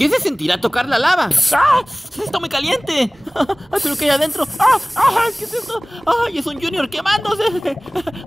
¿Qué se sentirá tocar la lava? ¡Ah! ¡Está muy caliente! ¡Ay, pero qué hay adentro! ¡Ah! ¡Ah! ¿Qué es esto? ¡Ay, es un Junior quemándose!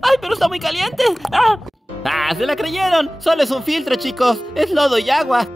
¡Ay, pero está muy caliente! ¡Ah! ¡Ah! ¡Se la creyeron! Solo es un filtro, chicos. Es lodo y agua.